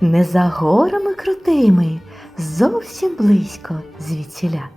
не за горами крутими, зовсім близько звідсіля,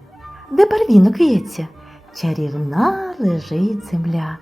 де барвінок в'ється, чарівна лежить земля,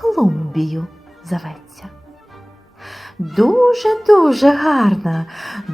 Колумбію зоветься. Дуже-дуже гарна,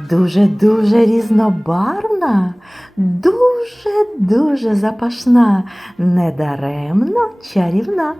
дуже-дуже різнобарвна, дуже-дуже запашна, недаремно чарівна.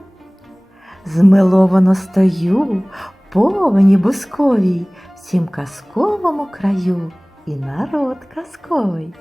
Змиловано стою, повені бусковій, в цім казковому краю і народ казковий.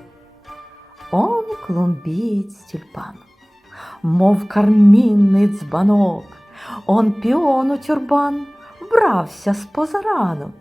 Он клумбієць тюльпан, мов кармінний дзбанок, он піону тюрбан вбрався з позаранок.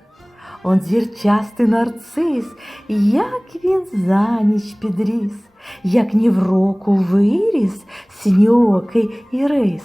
Он зірчастий нарцис, як він за ніч підріс, як ні в року виріс синьокий і рис.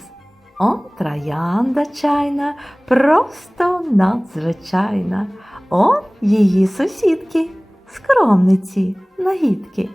Он троянда чайна, просто надзвичайна. Он її сусідки, скромниці, нагідки.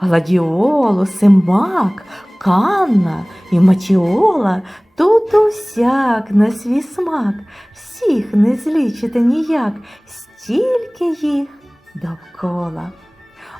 Гладіолуси, мак, канна і матіола тут усяк на свій смак, всіх не злічити ніяк, стільки їх довкола.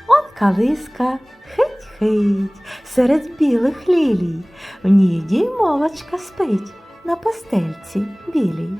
Он калиска хить-хить серед білих лілій, в ній дімовочка спить на постельці білій.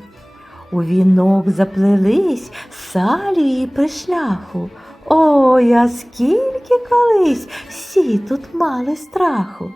У вінок заплелись салії при шляху. Ой, а скільки колись всі тут мали страху.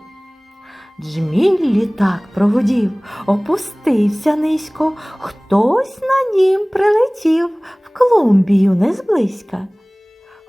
Джміль літак прогудів, опустився низько, хтось на нім прилетів в Колумбію не зблизька.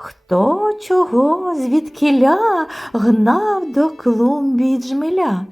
Хто чого звідкіля гнав до Колумбії джмеля?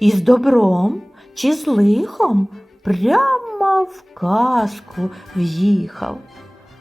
Із добром чи з лихом прямо в казку в'їхав.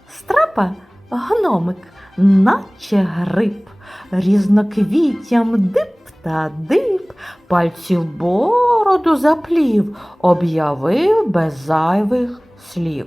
Страпа гномик, наче гриб, різноквіттям дип та дип, пальці в бороду заплів, об'явив без зайвих слів.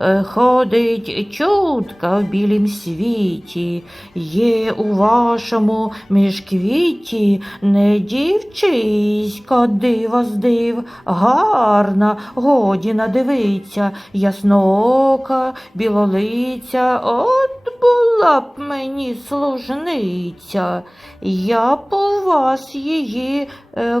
Е, Ходить чутка в білім світі, є у вашому міжквіті не дівчиська дива з див, гарна, годі надивиться, ясноока, білолиця, от була б мені служниця, я б у вас її е,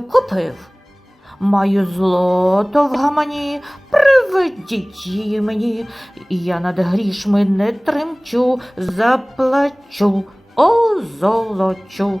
купив. Маю злото в гамані, приведіть її мені, я над грішми не тремчу, заплачу, озолочу.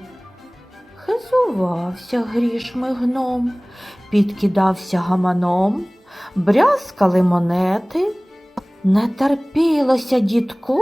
Хизувався грішми гном, підкидався гаманом, брязкали монети, не терпілося дідку,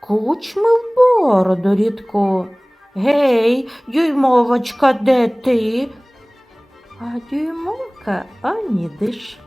кучми в бороду рідку. Гей, дюймовочка, де ти? А дюймовка ані диш.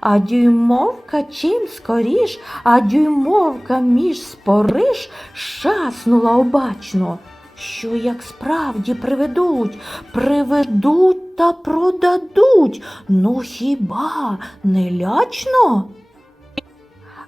А дюймовка чим скоріш, а дюймовка між спориш шаснула обачно, що як справді приведуть, приведуть та продадуть, ну хіба не лячно?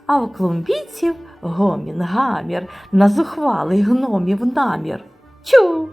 А в клумбійців гомін гамір на зухвалий гномів намір. Тю,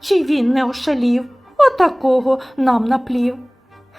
чи він не ошалів? Отакого нам наплів.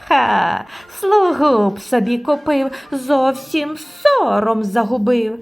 Ха, слугу б собі купив, зовсім сором загубив.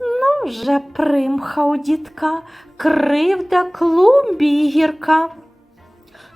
Ну вже примха у дітка, кривда клумбії гірка.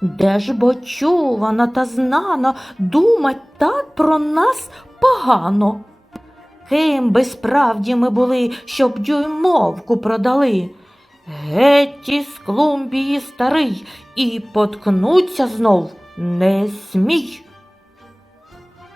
Де ж бо чувано та знано думать так про нас погано? Ким би справді ми були, щоб дюймовку продали? Геть із Клумбії старий і поткнуться знов не смій.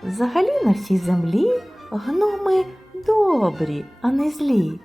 Взагалі на всій землі гноми добрі, а не злі.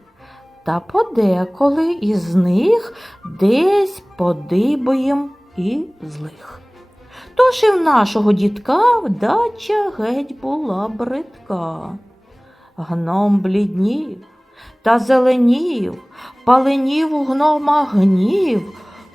Та подеколи із них десь подибаєм і злих. Тож і в нашого дітка вдача геть була бридка. Гном бліднів та зеленів, паленів у гнома гнів,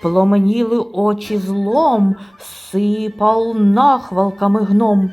пломеніли очі злом, сипав нахвалками гном.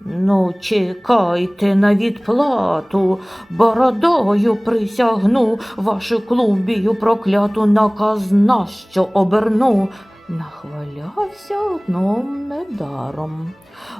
Ну, чекайте на відплату, бородою присягну, вашу клумбію прокляту наказна, що оберну. Нахвалявся одном недаром,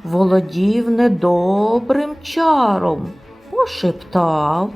володів недобрим чаром. пошептав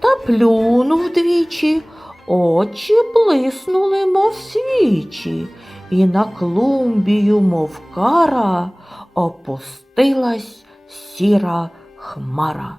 та плюнув двічі, очі блиснули, мов свічі, і на клумбію, мов кара, опустилась сіра хмара.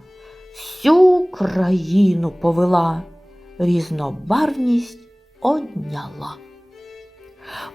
Всю країну повела, різнобарвність одняла.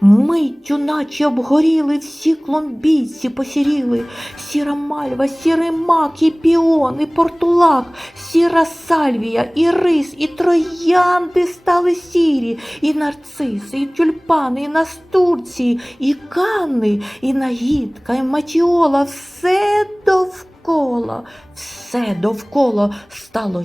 Миттю, наче обгоріли, всі клумбійці посіріли, сіра мальва, сірий мак, і піон, і портулак, сіра сальвія, і рис, і троянди стали сірі, і нарциси, і тюльпани, і настурці, і канни, і нагідка, і матіола, все довкола, все довкола стало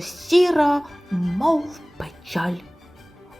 сіра, мов печаль.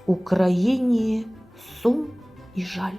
Україні сум і жаль.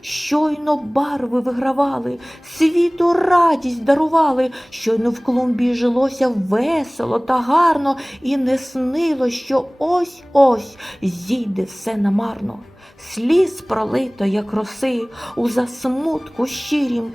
Щойно барви вигравали, світу радість дарували, щойно в клумбі жилося весело та гарно, і не снило, що ось ось зійде все намарно. Сліз пролито, як роси, у засмутку щирім.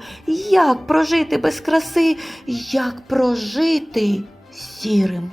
Як прожити без краси, як прожити сірим?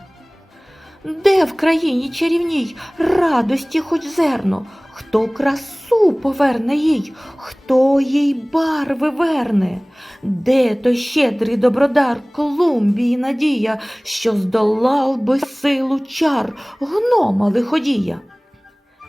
Де в країні чарівній радості хоч зерно? Хто красу поверне їй, хто їй барви верне? Де той щедрий добродар Колумбії надія, що здолав би силу чар гнома лиходія?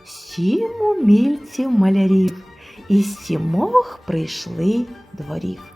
Сім умільців малярів, із сімох прийшли дворів.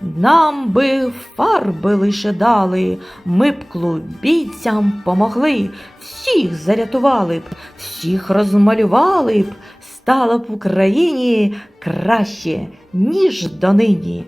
Нам би фарби лише дали, ми б клубійцям помогли, всіх зарятували б, всіх розмалювали б, стало б Україні краще, ніж донині.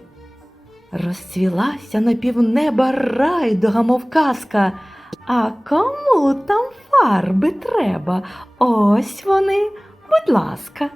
Розцвілася на півнеба райдуга, мов казка. А кому там фарби треба? Ось вони, будь ласка.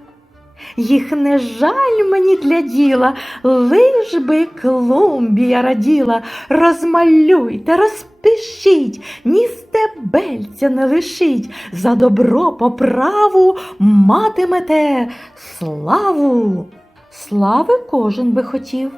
Їх не жаль мені для діла, лиш би Колумбія раділа, розмалюйте, розпишіть, ні стебельця не лишіть, за добро по праву матимете славу. Слави кожен би хотів,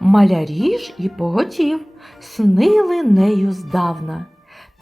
малярі ж і поготів, снили нею здавна.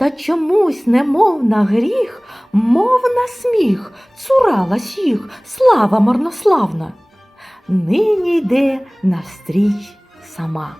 Та чомусь, немов на гріх, мов на сміх, цуралась їх слава марнославна. Нині йде навстріч сама.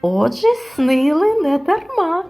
Отже, снили не дарма,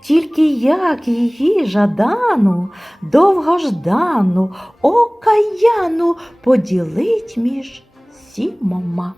тільки як її жадану, довгождану, окаяну поділить між сімома.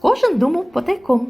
Кожен думав потайком.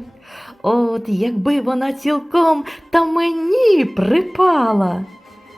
От якби вона цілком та мені припала.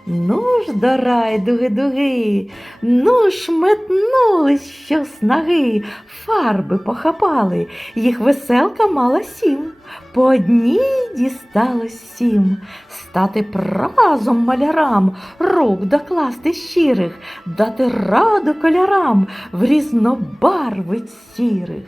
Ну ж до райдуги дуги, ну ж метнулись що снаги, фарби похапали, їх веселка мала сім, по одній дісталось сім, стати празом малярам, рук докласти щирих, дати раду кольорам в різнобарвиць сірих.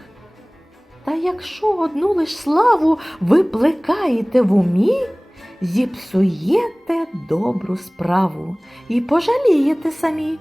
Та якщо одну лиш славу ви плекаєте в умі, зіпсуєте добру справу і пожалієте самі.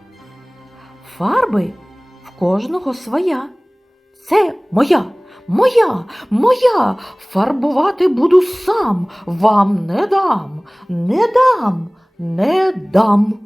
Фарби в кожного своя. Це моя, моя, моя. Фарбувати буду сам, вам не дам, не дам, не дам.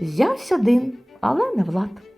Взявся один, але не влад.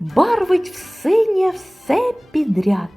Барвить в синє все підряд.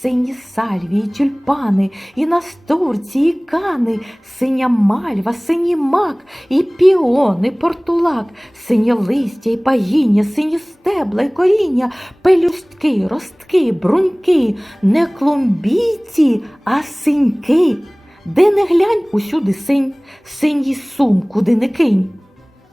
Сині сальвії, тюльпани, і настурці, і кани, синя мальва, синій мак, і піон, і портулак, синє листя і пагіння, сині стебла і коріння, пелюстки, ростки, бруньки, не клумбійці, а синьки. Де не глянь, усюди синь, синій сум, куди не кинь.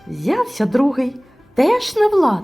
Взявся другий, теж не влад,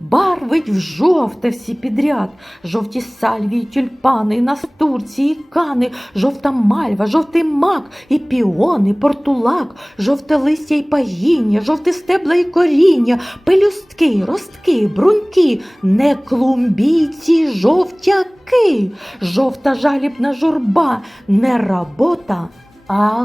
барвить в жовте всі підряд, жовті сальвії, тюльпани, і настурці, і кани, жовта мальва, жовтий мак, і піон, і портулак, жовте листя і пагіння, жовте стебла і коріння, пелюстки, ростки, бруньки, не клумбійці, жовтяки, жовта жалібна журба, не робота, а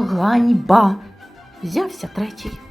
ганьба. Взявся третій.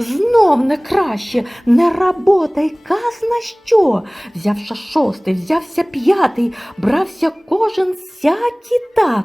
Знов не краще, не работа й казна що. Взявся шостий, взявся п'ятий, брався кожен сяк і так.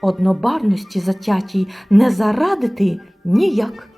однобарності затятій не зарадити ніяк.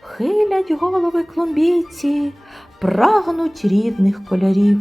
Хилять голови клумбійці, прагнуть рідних кольорів.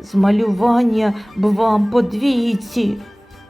З малювання б вам подвійці,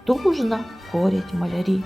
тужно корять малярі.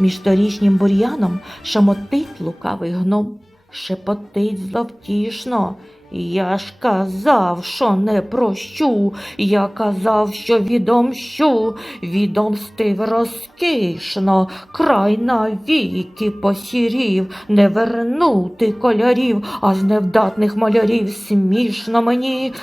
Між торішнім бур'яном шамотить лукавий гном, шепотить зловтішно. Я ж казав, що не прощу, я казав, що відомщу, відомстив розкішно, край навіки посірів, не вернути кольорів, а з невдатних малярів смішно мені,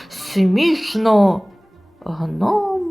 смішно. Гном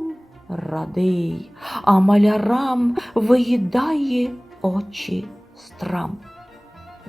радий, а малярам виїдає очі страм.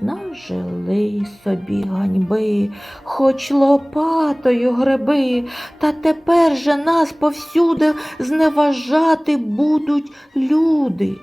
Нажили собі ганьби, хоч лопатою гриби, та тепер же нас повсюди зневажати будуть люди,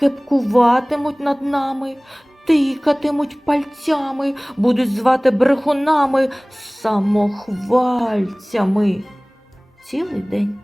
кепкуватимуть над нами, тикатимуть пальцями, будуть звати брехунами, самохвальцями. Цілий день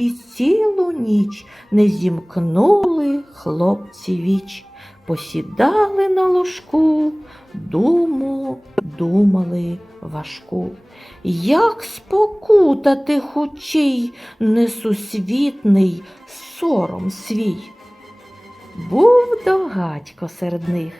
і цілу ніч не зімкнули хлопці віч, посідали на ложку, думу думали важку. Як спокутати хучий несусвітний сором свій? Був догадько серед них.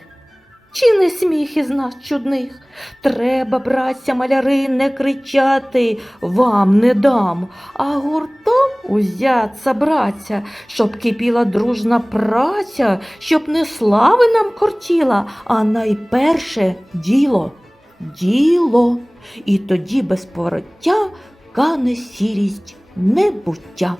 Чи не сміх із нас чудних? Треба, братця маляри, не кричати вам не дам, а гуртом узяться, братця, щоб кипіла дружна праця, щоб не слави нам кортіла, а найперше діло, діло. І тоді без повороття кане сірість небуття.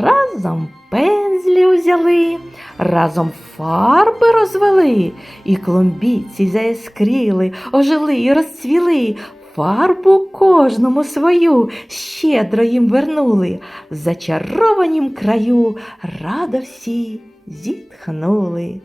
Разом пензлі узяли, разом фарби розвели, і клумбійці заіскріли, ожили і розцвіли, фарбу кожному свою щедро їм вернули, в зачарованім краю радо всі зітхнули.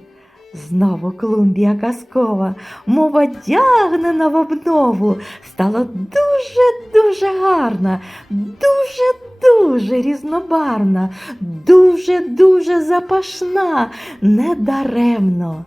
Знову клумбія казкова, мов одягнена в обнову, стала дуже-дуже гарна, дуже-дуже різнобарна, дуже-дуже запашна, недаремно,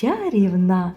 чарівна.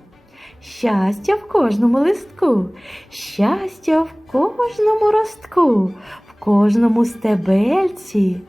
Щастя в кожному листку, щастя в кожному ростку, в кожному стебельці.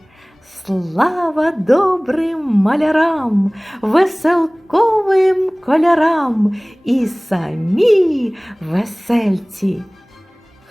Слава добрим малярам, веселковим кольорам і самі весельці.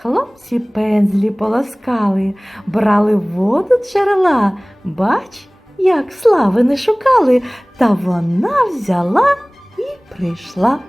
Хлопці пензлі полоскали, брали воду джерела. Бач, як слави не шукали, та вона взяла і прийшла.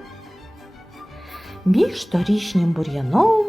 Між торішнім бур'яном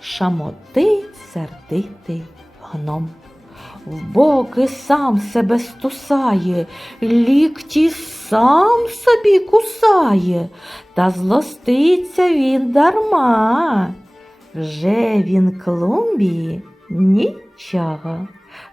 шамотить сердитий гном. В боки сам себе стусає, лікті сам собі кусає, та злоститься він дарма. Вже він клумбії нічого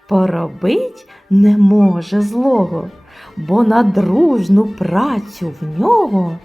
поробить не може злого, бо на дружну працю в нього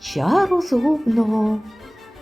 чару згубного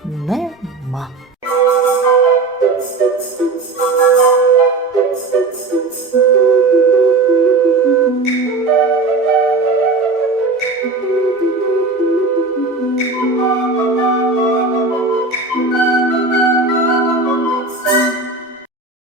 нема.